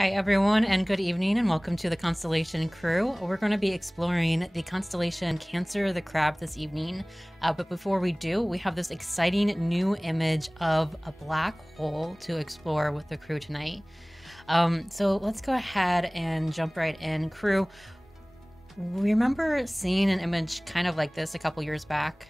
Hi, everyone, and good evening, and welcome to the Constellation Crew. We're going to be exploring the constellation Cancer the Crab this evening. Uh, but before we do, we have this exciting new image of a black hole to explore with the crew tonight. Um, so let's go ahead and jump right in. Crew, We remember seeing an image kind of like this a couple years back?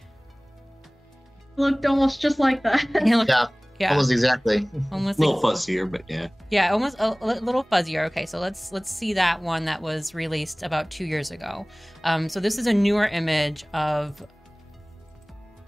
Looked almost just like that. yeah. Yeah. Almost exactly. Almost a little fuzzier, but yeah. Yeah, almost a, a, little fuzzier. Okay, so let's let's see that one that was released about two years ago. Um, so this is a newer image of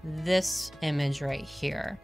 this image right here.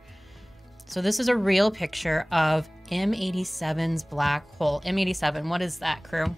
So this is a real picture of M87's black hole. M87, what is that, crew?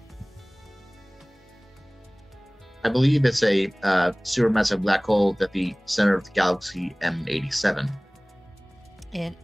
I believe it's a uh, supermassive black hole at the center of the galaxy M87. It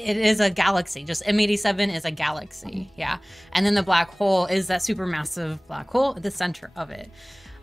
it is a galaxy. Just M87 is a galaxy. Yeah. And then the black hole is that supermassive black hole at the center of it.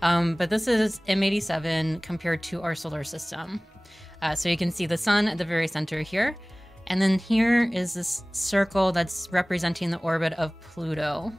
Um, but this is M87 compared to our solar system. Uh, so you can see the sun at the very center here. And then here is this circle that's representing the orbit of Pluto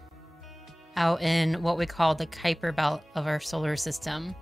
out in what we call the Kuiper belt of our solar system.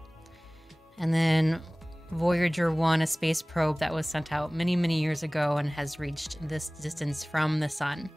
And then Voyager 1, a space probe that was sent out many, many years ago and has reached this distance from the sun.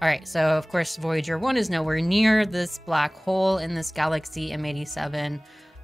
All right, so of course, Voyager 1 is nowhere near this black hole in this galaxy M87,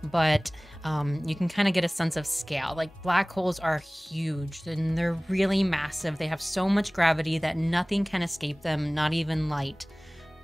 but um, you can kind of get a sense of scale. Like, black holes are huge and they're really massive. They have so much gravity that nothing can escape them, not even light.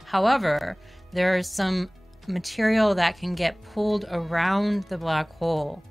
However, there is some material that can get pulled around the black hole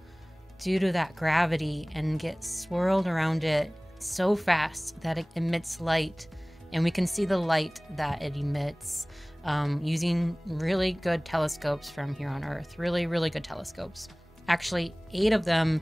due to that gravity and get swirled around it so fast that it emits light. And we can see the light that it emits um, using really good telescopes from here on Earth. Really, really good telescopes. Actually, eight of them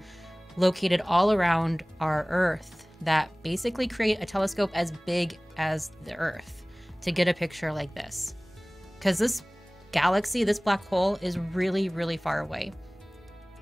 located all around our Earth that basically create a telescope as big as the Earth to get a picture like this. Because this galaxy, this black hole, is really, really far away.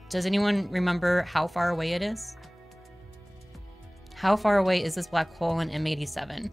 Does anyone remember how far away it is? How far away is this black hole in M87?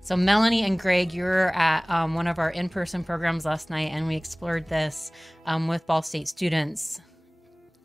So Melanie and Greg, you were at um, one of our in-person programs last night, and we explored this um, with Ball State students.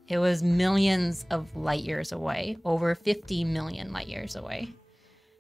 It was millions of light years away, over 50 million light years away.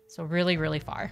So really, really far.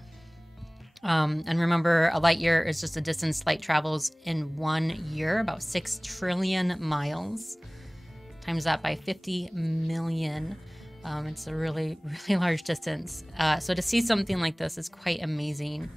Um, and remember, a light year is just a distance light travels in one year, about 6 trillion miles times that by 50 million. Um, it's a really, really large distance. Uh, so to see something like this is quite amazing.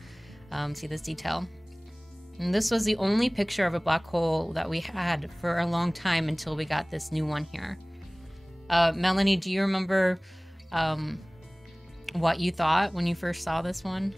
Um, see this detail. And this was the only picture of a black hole that we had for a long time until we got this new one here. Uh, Melanie, do you remember um, what you thought when you first saw this one?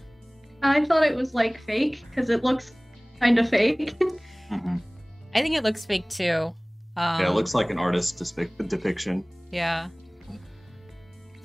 I thought it was like fake because it looks kind of fake. I think it looks fake too. Um, yeah, it looks like an artist depiction. Yeah.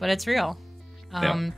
But it's real. Um, yeah.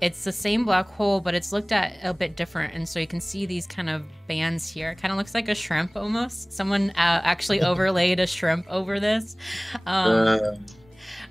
It's the same black hole, but it's looked at a bit different. And so you can see these kind of bands here. It kind of looks like a shrimp almost. Someone uh, actually overlaid a shrimp over this. Um, uh.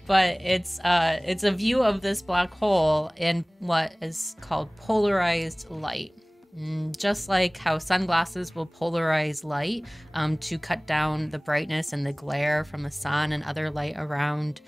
But it's uh, it's a view of this black hole in what is called polarized light. Mm, just like how sunglasses will polarize light um, to cut down the brightness and the glare from the sun and other light around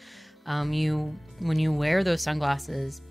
um, you, when you wear those sunglasses,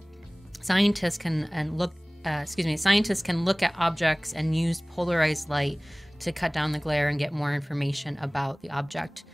scientists can and look. Uh, excuse me. Scientists can look at objects and use polarized light to cut down the glare and get more information about the object.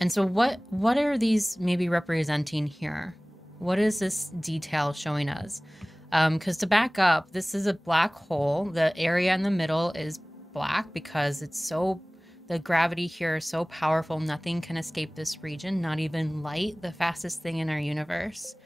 And so, what what are these maybe representing here? What is this detail showing us? Because um, to back up, this is a black hole. The area in the middle is black because it's so, the gravity here is so powerful, nothing can escape this region, not even light, the fastest thing in our universe.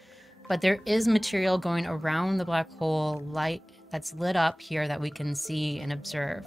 But there is material going around the black hole, light that's lit up here that we can see and observe.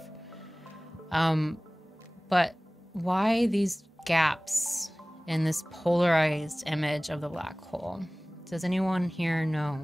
Um, but why these gaps in this polarized image of the black hole? Does anyone here know?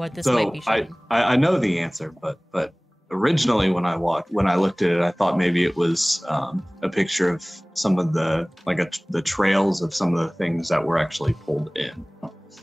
What this so might be showing? I, I know the answer, but but originally when I walked when I looked at it, I thought maybe it was um, a picture of some of the like a, the trails of some of the things that were actually pulled in.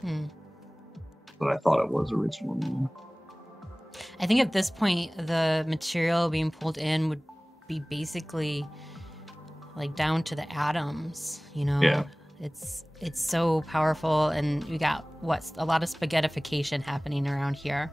Hmm. But I thought it was originally. I think at this point, the material being pulled in would be basically like down to the atoms. You know, Yeah. It's it's so powerful, and we got what's a lot of spaghettification happening around here.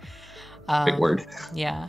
Big Um, word. Yeah.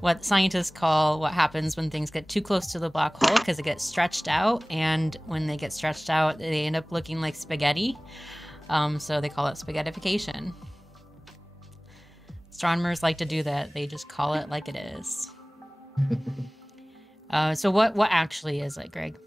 What scientists call what happens when things get too close to the black hole because it gets stretched out. And when they get stretched out, they end up looking like spaghetti. Um, so they call it spaghettification. Astronomers like to do that. They just call it like it is. uh, so what what actually is it, Greg?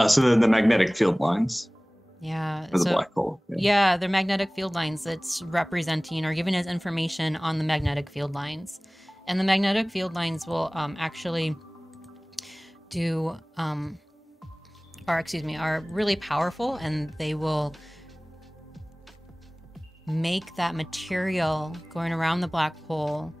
Uh, so the, the magnetic field lines Yeah. for the so- black hole. Yeah. Yeah, they're magnetic field lines that's representing or giving us information on the magnetic field lines. And the magnetic field lines will um, actually do, um, or excuse me, are really powerful and they will make that material going around the black hole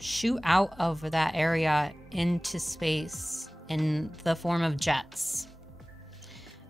shoot out of that area into space in the form of jets.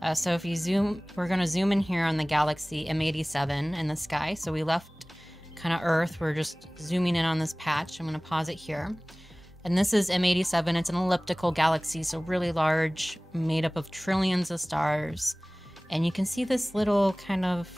Uh, so if you zoom, we're going to zoom in here on the galaxy M87 in the sky. So we left kind of Earth. We're just zooming in on this patch. I'm going to pause it here. And this is M87. It's an elliptical galaxy, so really large, made up of trillions of stars. And you can see this little kind of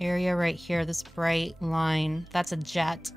area right here, this bright line. That's a jet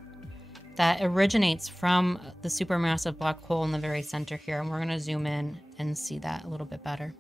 that originates from the supermassive black hole in the very center here. And we're going to zoom in and see that a little bit better.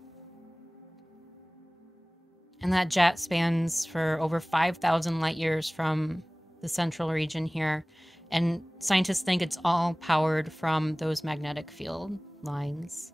And that jet spans for over 5,000 light years from the central region here. And scientists think it's all powered from those magnetic field lines.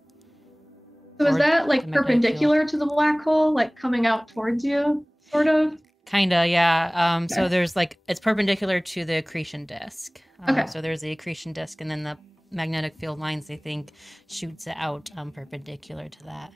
So is that like perpendicular to the black hole, like coming out towards you, sort of? Kinda, yeah. Um, So there's like, it's perpendicular to the accretion disk. Um, Okay. So there's the accretion disk, and then the magnetic field lines, they think, shoots it out um, perpendicular to that.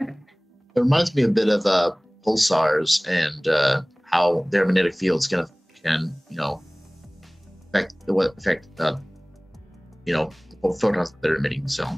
It reminds me a bit of uh, pulsars and uh, how their magnetic fields can can you know affect what affect uh, you know the photons that they're emitting. So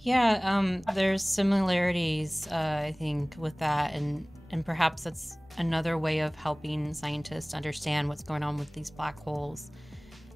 Yeah, um, there's similarities, uh, I think, with that, and and perhaps that's another way of helping scientists understand what's going on with these black holes,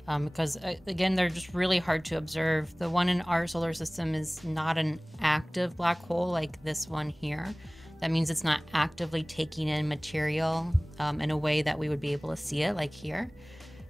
um, because uh, again, they're just really hard to observe. The one in our solar system is not an active black hole like this one here. That means it's not actively taking in material um, in a way that we would be able to see it, like here.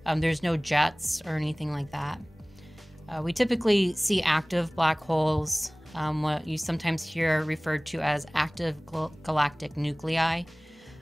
Um, there's no jets or anything like that. Uh, we typically see active black holes, um, what you sometimes hear referred to as active gal- galactic nuclei,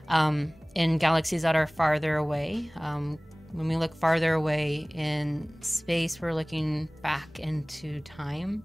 um, in galaxies that are farther away. Um, when we look farther away in space, we're looking back into time.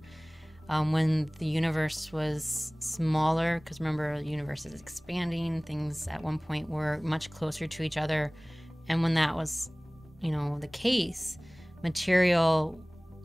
Um, when the universe was smaller, because remember, the universe is expanding, things at one point were much closer to each other. And when that was, you know, the case, material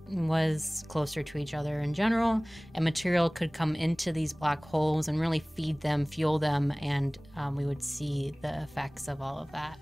was closer to each other in general, and material could come into these black holes and really feed them, fuel them, and um, we would see the effects of all of that.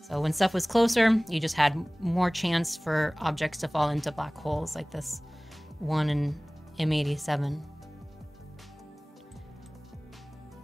So when stuff was closer, you just had more chance for objects to fall into black holes, like this one in M87.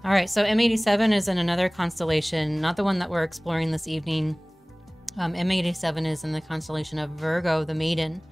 All right, so M87 is in another constellation, not the one that we're exploring this evening. Um, M87 is in the constellation of Virgo, the Maiden.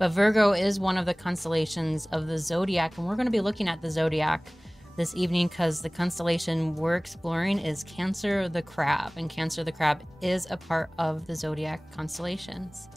But Virgo is one of the constellations of the zodiac, and we're going to be looking at the zodiac this evening because the constellation we're exploring is Cancer the Crab, and Cancer the Crab is a part of the zodiac constellations.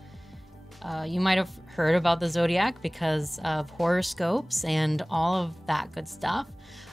Uh, you might have heard about the zodiac because of horoscopes and all of that good stuff.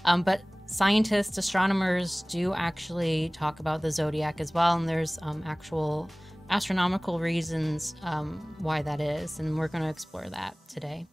Um, but scientists, astronomers do actually talk about the zodiac as well, and there's um, actual astronomical reasons um, why that is, and we're going to explore that today.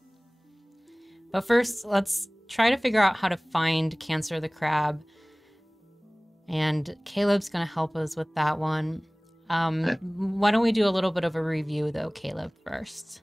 But first, let's try to figure out how to find Cancer the Crab. And Caleb's going to help us with that one. Um, Okay. Why don't we do a little bit of a review, though, Caleb, first?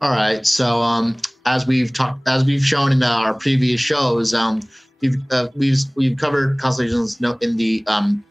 All right. So, um, as we've talked, as we've shown in our previous shows, um, we've uh, we've we've covered constellations in the um,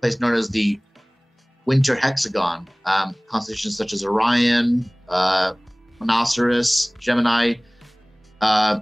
place known as the Winter Hexagon. Um, constellations such as Orion, uh, Monoceros, Gemini, uh,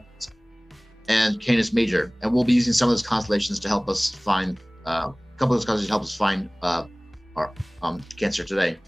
and Canis Major, and we'll be using some of those constellations to help us find uh, a couple of those constellations to help us find uh, our um, Cancer today.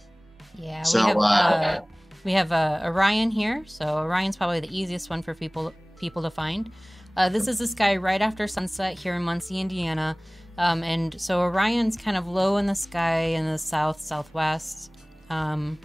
Yeah, So, we have, uh, uh, we have uh, Orion here. So Orion's probably the easiest one for people people to find. Uh, this is the sky right after sunset here in Muncie, Indiana. Um, and so Orion's kind of low in the sky in the south southwest um,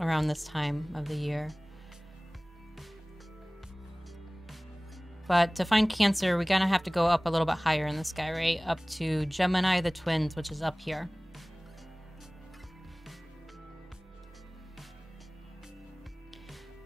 around this time of the year. But to find Cancer, we're gonna have to go up a little bit higher in the sky, right? Up to Gemini the Twins, which is up here.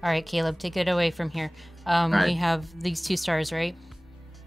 All right, Caleb, take it away from here. Um, All We have these two stars, right?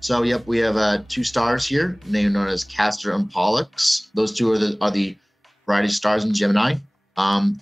So yep, we have uh, two stars here, named known as Castor and Pollux. Those two are the are the brightest stars in Gemini. Um,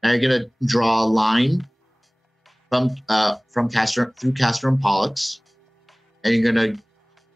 now you're gonna draw a line from uh, from Castor through Castor and Pollux, and you're gonna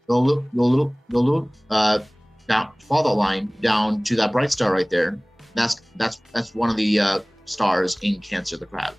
go a little, go a little, go a little uh, down, follow that line down to that bright star right there. That's that's that's one of the uh, stars in Cancer, the crab.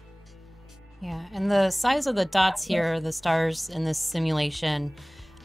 Yeah, and the size of the dots here, the stars in this simulation,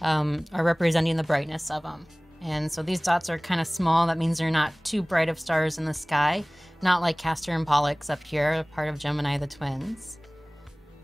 um, are representing the brightness of them. And so these dots are kind of small. That means they're not too bright of stars in the sky, not like Castor and Pollux up here, part of Gemini the twins.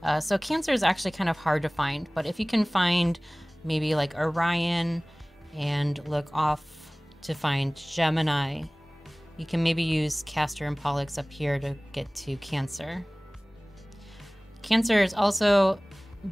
Uh, so Cancer is actually kind of hard to find, but if you can find maybe like Orion and look off to find Gemini, you can maybe use Castor and Pollux up here to get to Cancer. Cancer is also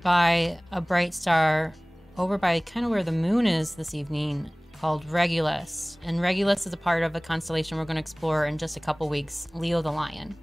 by a bright star over by kind of where the moon is this evening called Regulus. And Regulus is a part of a constellation we're going to explore in just a couple weeks, Leo the Lion.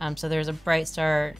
Um, so there's a bright star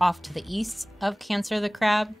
off to the east of Cancer the Crab,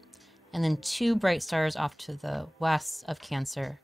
and then two bright stars off to the west of Cancer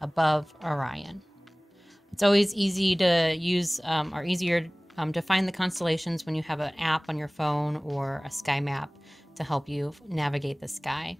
above Orion. It's always easy to use um, or easier um, to find the constellations when you have an app on your phone or a sky map to help you navigate the sky.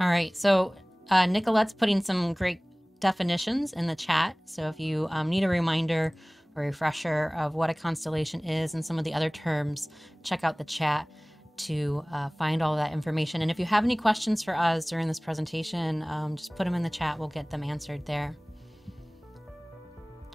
All right, so uh, Nicolette's putting some great definitions in the chat. So if you um, need a reminder or refresher of what a constellation is and some of the other terms, check out the chat to uh, find all that information. And if you have any questions for us during this presentation, um, just put them in the chat. We'll get them answered there.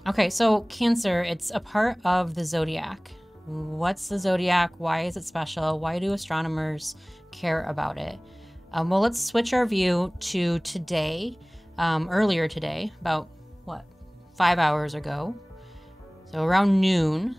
Okay, so Cancer, it's a part of the zodiac. What's the zodiac? Why is it special? Why do astronomers care about it? Um, well, let's switch our view to today, um, earlier today, about what, five hours ago. So around noon.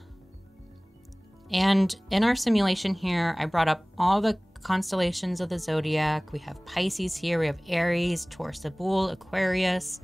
And in our simulation here, I brought up all the constellations of the zodiac. We have Pisces here, we have Aries, Taurus, Bull, Aquarius.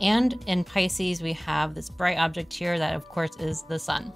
And in Pisces, we have this bright object here that, of course, is the sun.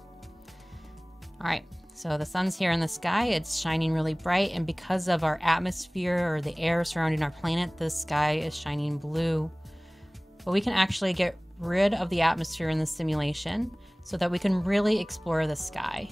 All right, so the sun's here in the sky. It's shining really bright. And because of our atmosphere or the air surrounding our planet, the sky is shining blue. But we can actually get rid of the atmosphere in the simulation so that we can really explore the sky.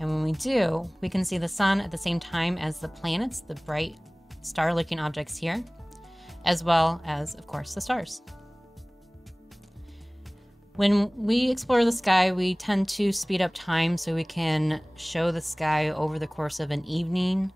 And when we do, we can see the sun at the same time as the planets, the bright star looking objects here, as well as, of course, the stars. When we explore the sky, we tend to speed up time so we can show the sky over the course of an evening.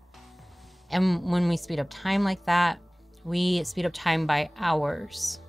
And when we speed up time like that, we speed up time by hours,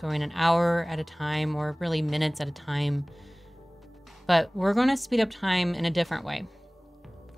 going an hour at a time or really minutes at a time. But we're going to speed up time in a different way.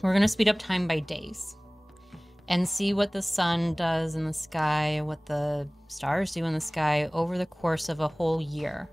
We're going to speed up time by days and see what the sun does in the sky, what the stars do in the sky over the course of a whole year.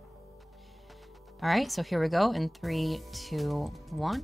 All right, so here we go in three, two, one.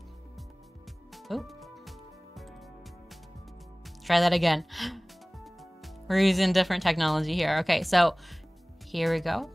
Oh. Try that again. We're using different technology here. Okay, so here we go.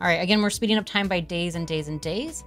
All right, again, we're speeding up time by days and days and days.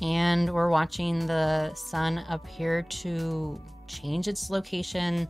And we're watching the sun appear to change its location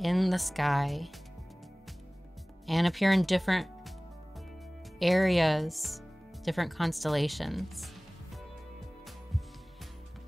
in the sky and appear in different areas, different constellations.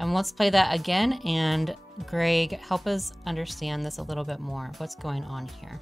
And let's play that again. And Greg, help us understand this a little bit more. What's going on here?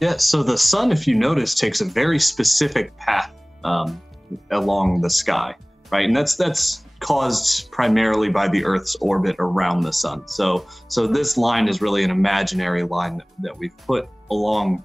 Yeah, so the sun, if you notice, takes a very specific path um, along the sky, right? And that's that's caused primarily by the Earth's orbit around the sun. So so this line is really an imaginary line that, that we've put along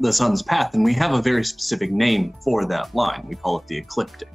the sun's path, and we have a very specific name for that line. We call it the ecliptic.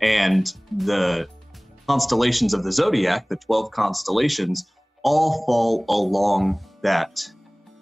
And the constellations of the zodiac, the 12 constellations, all fall along that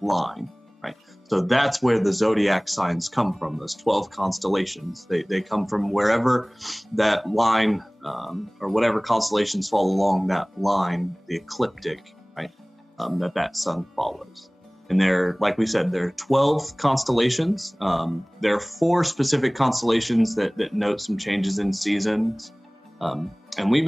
line, right? So that's where the zodiac signs come from, those 12 constellations. They, they come from wherever that line um, or whatever constellations fall along that line, the ecliptic, right? Um, that that sun follows. And there, like we said, there are 12 constellations. Um, there are four specific constellations that, that note some changes in seasons. Um, and we've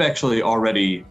actually already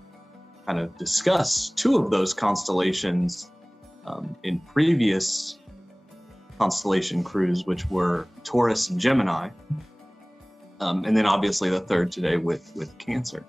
kind of discussed two of those constellations um, in previous constellation crews, which were Taurus and Gemini. Um, and then obviously the third today with, with Cancer.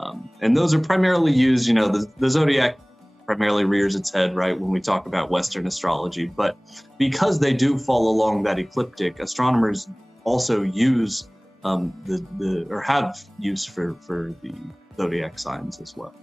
Um, and those are primarily used, you know, the, the zodiac primarily rears its head, right, when we talk about Western astrology. But because they do fall along that ecliptic, astronomers also use um, the, the, or have use for, for the zodiac signs as well.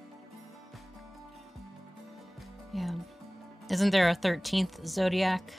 Yeah. Isn't there a 13th zodiac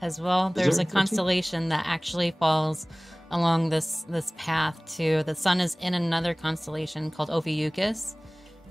as well? There's there a a constellation that actually falls along this this path too. The sun is in another constellation called Ophiuchus.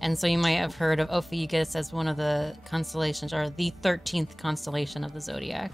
And so you might have heard of Ophiuchus as one of the constellations or the 13th constellation of the zodiac.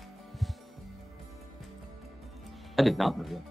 I did not know that.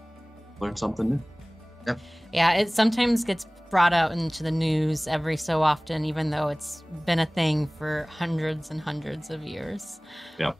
Learned something new. Yeah, it sometimes gets brought out into the news every so often, even though it's been a thing for hundreds and hundreds of years. Yep.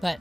But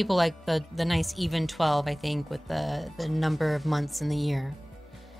people like the the nice even 12, I think, with the the number of months in the year.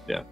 Yeah.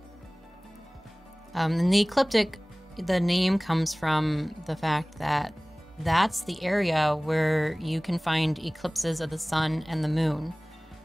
Um, and the ecliptic, the name comes from the fact that that's the area where you can find eclipses of the sun and the moon.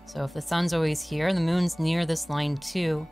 So if the sun's always here and the moon's near this line too,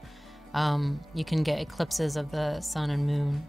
um, you can get eclipses of the sun and moon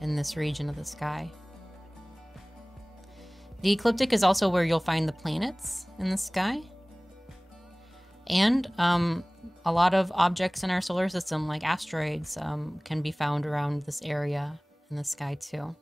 in this region of the sky. The ecliptic is also where you'll find the planets in the sky. And um, a lot of objects in our solar system, like asteroids, um, can be found around this area in the sky too.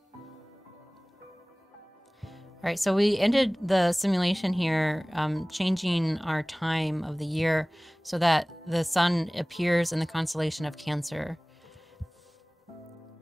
All right, so we ended the simulation here, um, changing our time of the year so that the sun appears in the constellation of Cancer.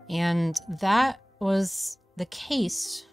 And that was the case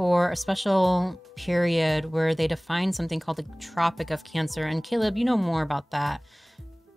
for a special period where they defined something called the Tropic of Cancer. And Caleb, you know more about that.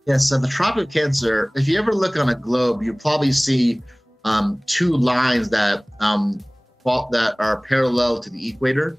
Yes, so the Tropic of Cancer, if you ever look on a globe, you probably see um, two lines that um, that are parallel to the equator,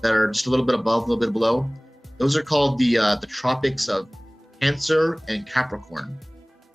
that are just a little bit above, a little bit below. Those are called the uh, the tropics of Cancer and Capricorn.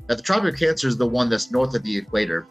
Now, the Tropic of Cancer is the one that's north of the equator.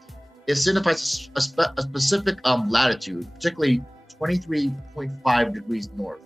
It signifies a, spe- a specific um, latitude, particularly 23.5 degrees north.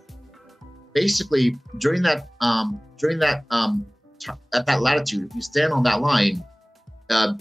Basically, during that um, during that um, t- at that latitude, if you stand on that line, uh,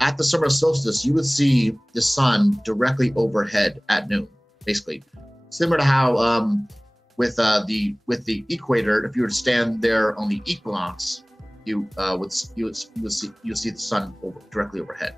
at the summer solstice, you would see the sun directly overhead at noon. Basically, similar to how um, with uh, the with the equator, if you were to stand there on the equinox, you uh, would you would, you would see you would see the sun over, directly overhead.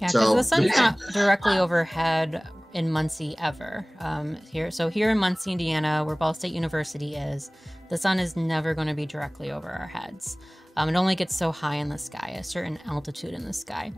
Yeah, because So- the sun's not directly overhead in Muncie ever. Um, here, so here in Muncie, Indiana, where Ball State University is, the sun is never going to be directly over our heads. Um, it only gets so high in the sky, a certain altitude in the sky.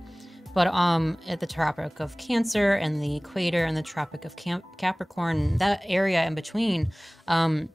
But um, at the Tropic of Cancer and the equator and the Tropic of Capricorn, that area in between, um,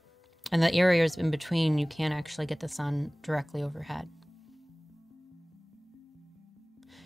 and the areas in between, you can actually get the sun directly overhead.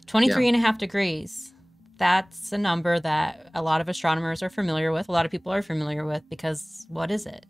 23 and a half degrees. That's a number that a lot of astronomers are familiar with. A lot of people are familiar with because what is it?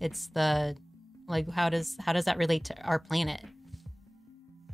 It's the like how does how does that relate to our planet?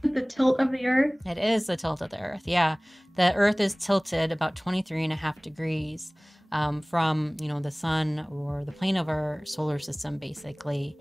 The tilt of the Earth. It is the tilt of the Earth. Yeah. The Earth is tilted about 23 and a half degrees um, from, you know, the sun or the plane of our solar system, basically.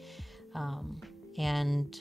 Um, and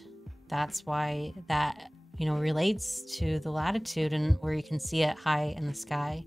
that's why that, you know, relates to the latitude and where you can see it high in the sky.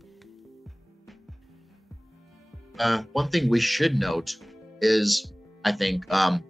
Uh, one thing we should note is, I think, um,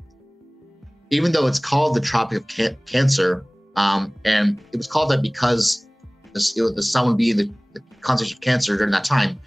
even though it's called the Tropic of Can- Cancer, um, and it was called that because this, it was, the sun would be in the, the constellation of Cancer during that time.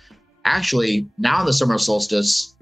Actually, now in the summer solstice,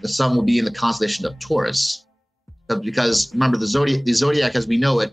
the sun will be in the constellation of Taurus, because remember the zodiac, the zodiac as we know it,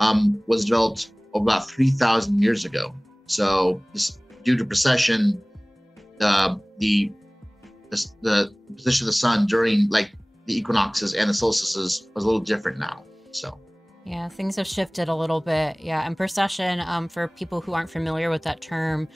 um, was developed about three thousand years ago. So this, due to precession, uh, the, the the position of the sun during like the equinoxes and the solstices was a little different now. So. Yeah, things have shifted a little bit. Yeah, and precession, um, for people who aren't familiar with that term,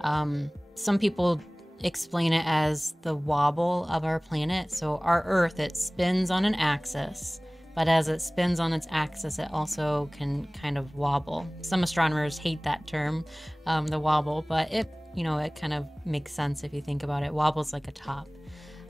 um, some people explain it as the wobble of our planet. So our Earth, it spins on an axis, but as it spins on its axis, it also can kind of wobble. Some astronomers hate that term, um, the wobble, but it, you know, it kind of makes sense if you think about it. Wobbles like a top.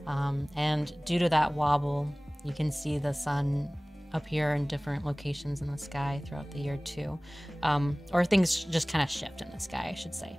Um, and due to that wobble, you can see the sun appear in different locations in the sky throughout the year too. Um, or things just kind of shift in the sky, I should say.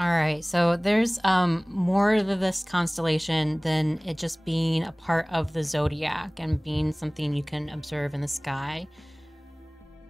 All right, so there's um, more to this constellation than it just being a part of the zodiac and being something you can observe in the sky.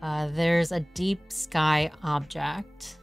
Uh, there's a deep sky object.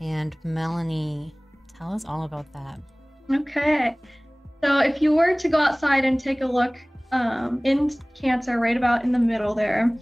And Melanie, tell us all about that. Okay. So if you were to go outside and take a look um, in Cancer, right about in the middle there,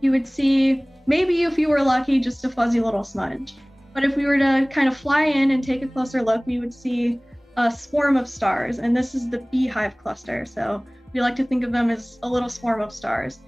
you would see maybe if you were lucky, just a fuzzy little smudge. But if we were to kind of fly in and take a closer look, we would see a swarm of stars, and this is the beehive cluster. So we like to think of them as a little swarm of stars.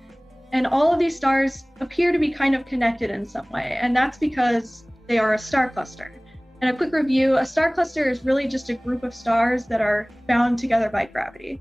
And all of these stars appear to be kind of connected in some way, and that's because they are a star cluster. And a quick review a star cluster is really just a group of stars that are bound together by gravity.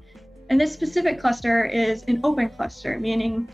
And this specific cluster is an open cluster, meaning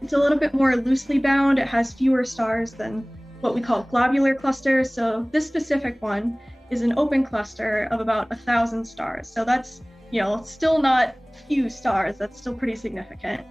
it's a little bit more loosely bound. It has fewer stars than what we call globular clusters. So this specific one is an open cluster of about a thousand stars. So that's, you know, still not few stars. That's still pretty significant.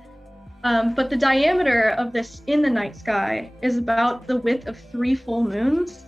Um, but the diameter of this in the night sky is about the width of three full moons.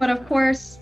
But of course,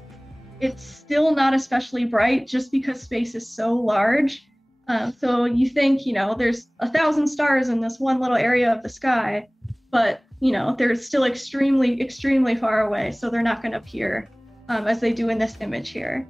it's still not especially bright just because space is so large. Um, so you think, you know, there's a thousand stars in this one little area of the sky, but, you know, they're still extremely, extremely far away. So they're not going to appear um, as they do in this image here.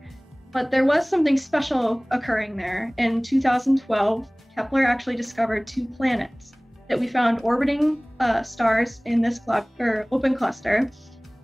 But there was something special occurring there. In 2012, Kepler actually discovered two planets that we found orbiting uh, stars in this glob- or open cluster.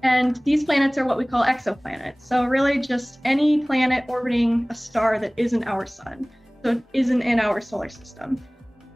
And these planets are what we call exoplanets. So, really, just any planet orbiting a star that isn't our sun, so isn't in our solar system.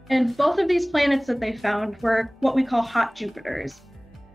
And both of these planets that they found were what we call hot Jupiters.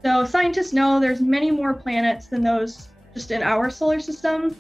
So, scientists know there's many more planets than those just in our solar system.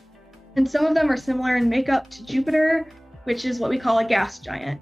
And some of them are similar in makeup to Jupiter, which is what we call a gas giant.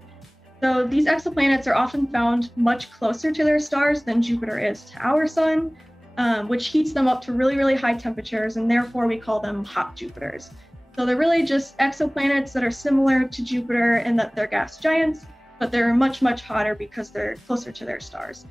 So, these exoplanets are often found much closer to their stars than Jupiter is to our sun um, which heats them up to really, really high temperatures, and therefore we call them hot Jupiters. So they're really just exoplanets that are similar to Jupiter in that they're gas giants, but they're much, much hotter because they're closer to their stars.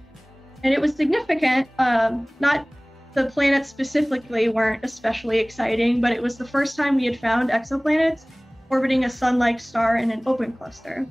And it was significant, um, not the planets specifically weren't especially exciting, but it was the first time we had found exoplanets orbiting a sun like star in an open cluster.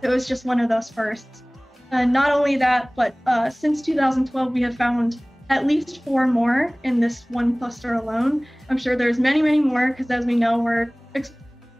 It was just one of those firsts. And not only that, but uh, since 2012, we have found at least four more in this one cluster alone. I'm sure there's many, many more because as we know, we're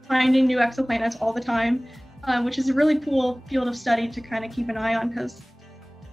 finding new exoplanets all the time, uh, which is a really cool field of study to kind of keep an eye on because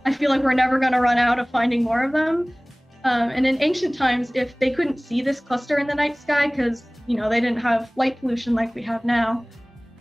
I feel like we're never going to run out of finding more of them. Um, and in ancient times, if they couldn't see this cluster in the night sky because you know they didn't have light pollution like we have now,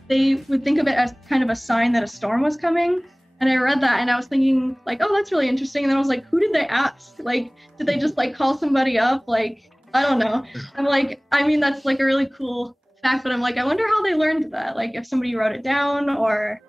they would think of it as kind of a sign that a storm was coming. And I read that and I was thinking, like, oh, that's really interesting. And then I was like, who did they ask? Like, did they just like call somebody up? Like, I don't know. I'm like, I mean, that's like a really cool fact, but I'm like, I wonder how they learned that. Like, if somebody wrote it down or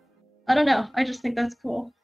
I don't know. I just think that's cool.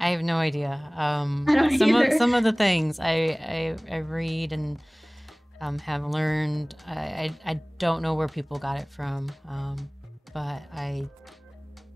I have no idea. Um, I don't some either. of some of the things I I, I read and um, have learned, I, I I don't know where people got it from, um, but I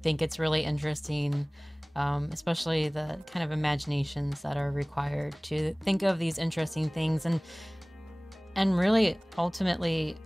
think it's really interesting, um, especially the kind of imaginations that are required to think of these interesting things and and really ultimately,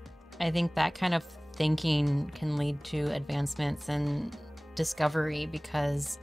I think that kind of thinking can lead to advancements and discovery because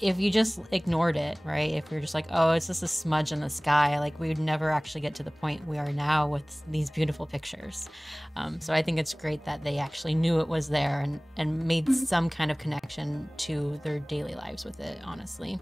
if you just ignored it, right? If you're just like, oh, it's just a smudge in the sky, like we would never actually get to the point we are now with these beautiful pictures. Um, so I think it's great that they actually knew it was there and and made Mhm. some kind of connection to their daily lives with it. Honestly.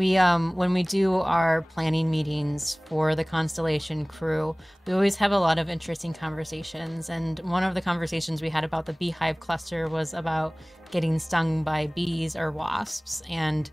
We um when we do our planning meetings for the constellation crew, we always have a lot of interesting conversations. And one of the conversations we had about the beehive cluster was about getting stung by bees or wasps. And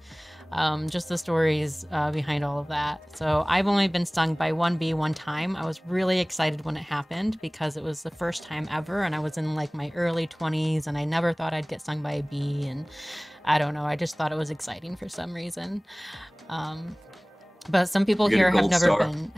um, just the stories uh, behind all of that. So I've only been stung by one bee one time. I was really excited when it happened because it was the first time ever, and I was in like my early 20s, and I never thought I'd get stung by a bee. And I don't know, I just thought it was exciting for some reason. Um, but some people You get a here have never star. been.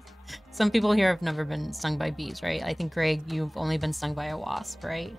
some people here have never been stung by bees, right? I think Greg, you've only been stung by a wasp, right?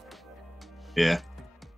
Yeah.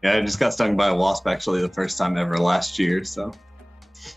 Yeah, I just got stung by a wasp actually the first time ever last year, so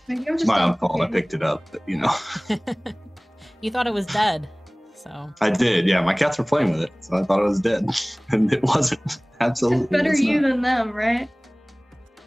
it's just my own fault. I picked it up, but you know. you thought it was dead, so I did, yeah. My cats were playing with it, so I thought it was dead. and it wasn't. Absolutely. It's better it's you than them, right?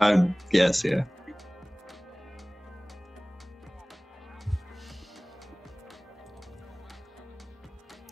I guess, yeah.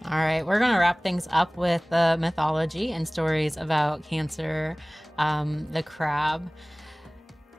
All right, we're going to wrap things up with the mythology and stories about cancer, um, the crab.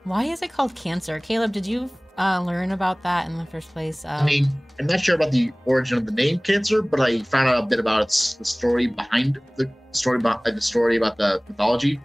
Why is it called cancer? Caleb, did you uh, learn about that in the first place? Um, I mean, I'm not sure about the origin of the name cancer, but I found out a bit about its the story behind the story about the story about the mythology.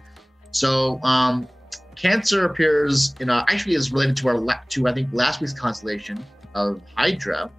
So, um, cancer appears, you know, actually is related to our la- to I think last week's constellation of Hydra,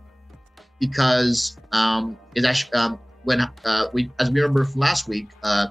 because um, actually um, when uh, we as we remember from last week, uh,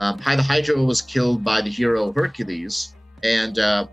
um, the Hydra was killed by the hero Hercules, and uh,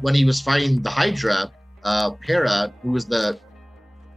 when he was fighting the Hydra, uh, Hera, who was the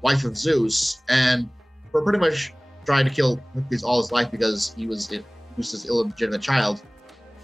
wife of Zeus, and for pretty much trying to kill Hercules all his life because he was Zeus's illegitimate child.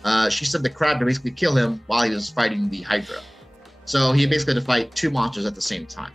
Uh, she sent the crab to basically kill him while he was fighting the Hydra. So he basically had to fight two monsters at the same time.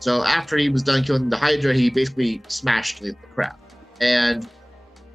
So after he was done killing the Hydra, he basically smashed the, the crab. And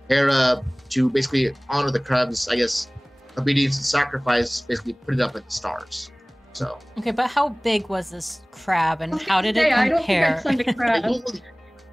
Hera, to basically honor the crab's, I guess, obedience and sacrifice, basically put it up at the stars. So okay, but how big was this crab and how did it Hey, I don't think compare? I'd they crab. don't really,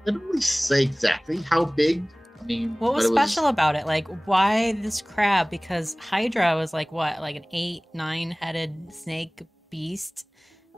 they don't really say exactly how big. I mean, What was but it special about it? Like, why this crab? Because Hydra was like what, like an eight, nine-headed snake beast,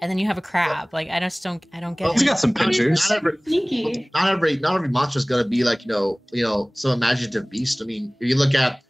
and then you have a crab. Like, I just don't, I don't get Well, We it. got some pictures. Not every, Sneaky. not every not every monster is gonna be like you know you know some imaginative beast. I mean, if you look at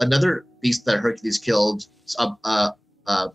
another beast that Hercules killed, uh, uh, uh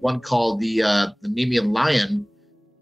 one called the uh, the Nemean lion.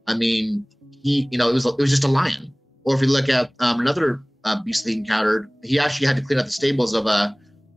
I mean, he you know it was it was just a lion. Or if you look at um, another uh, beast that he encountered, he actually had to clean out the stables of uh,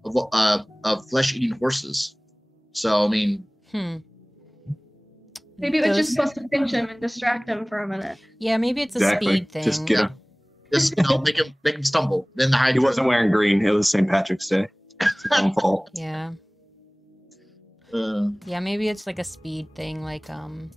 of uh, of flesh eating horses. So I mean, Hmm. Maybe it was Those- just supposed to pinch him and distract him for a minute. Yeah, maybe it's a Exactly. speed thing. Just get him. just you know make him make him stumble. Then the He wasn't wearing green. It was St. Patrick's Day. It's his own fault. Yeah, Uh, yeah, maybe it's like a speed thing. Like, um,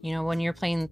you know, when you're playing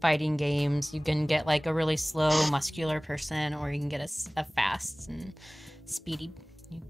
fighting games, you can get like a really slow, muscular person, or you can get a fast and speedy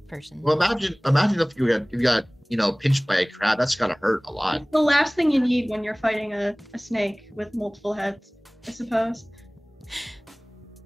person. Well, imagine imagine if you got if you got you know pinched by a crab. That's gotta hurt a lot. It's the last thing you need when you're fighting a, a snake with multiple heads, I suppose.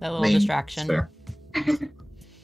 that little mean, distraction.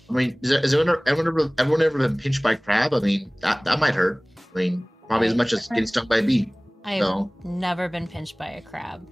Fair. I mean, is, there, is everyone, everyone ever everyone ever been pinched by a crab? I mean, that that might hurt. I mean, probably as much as getting stung by a bee. I've So never been pinched by a crab.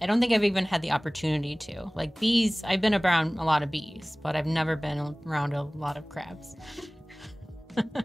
I don't think I've even had the opportunity to. Like bees, I've been around a lot of bees, but I've never been around a lot of crabs. I feel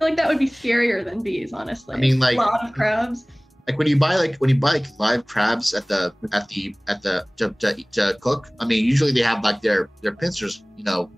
like that would be scarier than bees, honestly. I mean, like- a lot of crabs. Like when you buy like when you buy like live crabs at the at the at the to, to, to cook. I mean, usually they have like their their pincers, you know,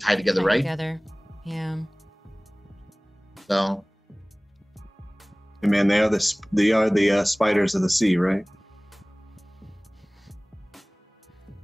tied together, Tied right? Together. Yeah. So Hey, man, they are the they are the uh, spiders of the sea, right?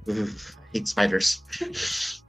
oof, I hate spiders.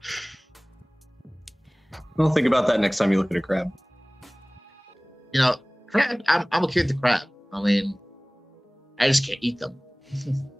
Well, think about that next time you look at a crab. you know, crab. I'm I'm okay with the crab. I mean, I just can't eat them.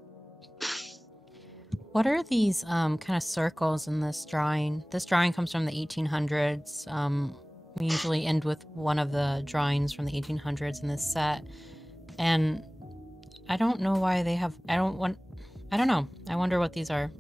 What are these um, kind of circles in this drawing? This drawing comes from the 1800s. Um, we usually end with one of the drawings from the 1800s in this set. And I don't know why they have, I don't want, I don't know. I wonder what these are.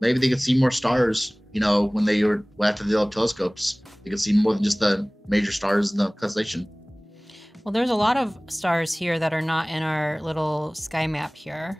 Maybe they could see more stars. You know, when they were after the telescopes, they could see more than just the major stars in the constellation. Well, there's a lot of stars here that are not in our little sky map here.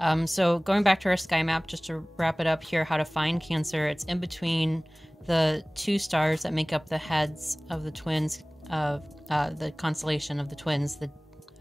Um, so going back to our sky map, just to wrap it up here, how to find Cancer, it's in between the two stars that make up the heads of the twins of uh, the constellation of the twins, the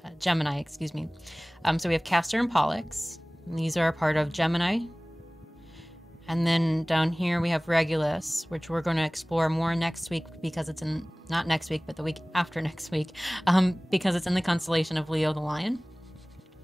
uh, Gemini, excuse me. Um, so we have Castor and Pollux. And these are a part of Gemini. And then down here we have Regulus, which we're going to explore more next week because it's in, not next week, but the week after next week, um, because it's in the constellation of Leo the Lion.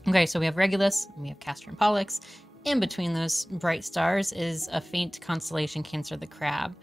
Okay, so we have Regulus, we have Castor and Pollux. In between those bright stars is a faint constellation, Cancer the Crab.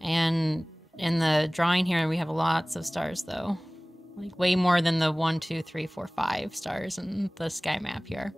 And in the drawing here, we have lots of stars, though. Like way more than the one, two, three, four, five stars in the sky map here.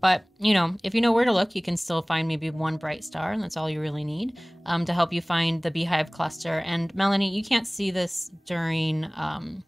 But, you know, if you know where to look, you can still find maybe one bright star, and that's all you really need um, to help you find the beehive cluster. And Melanie, you can't see this during, um,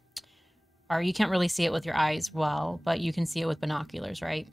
or you can't really see it with your eyes well, but you can see it with binoculars, right?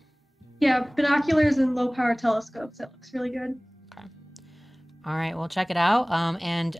Yeah, binoculars and low power telescopes. That looks really good. Okay. All right, we'll check it out. Um, and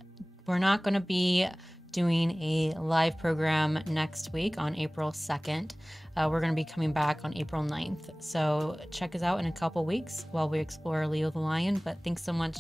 we're not going to be doing a live program next week on April 2nd. Uh, we're going to be coming back on April 9th. So check us out in a couple weeks while we explore Leo the Lion. But thanks so much,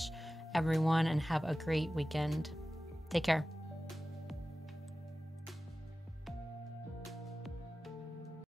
everyone, and have a great weekend. Take care.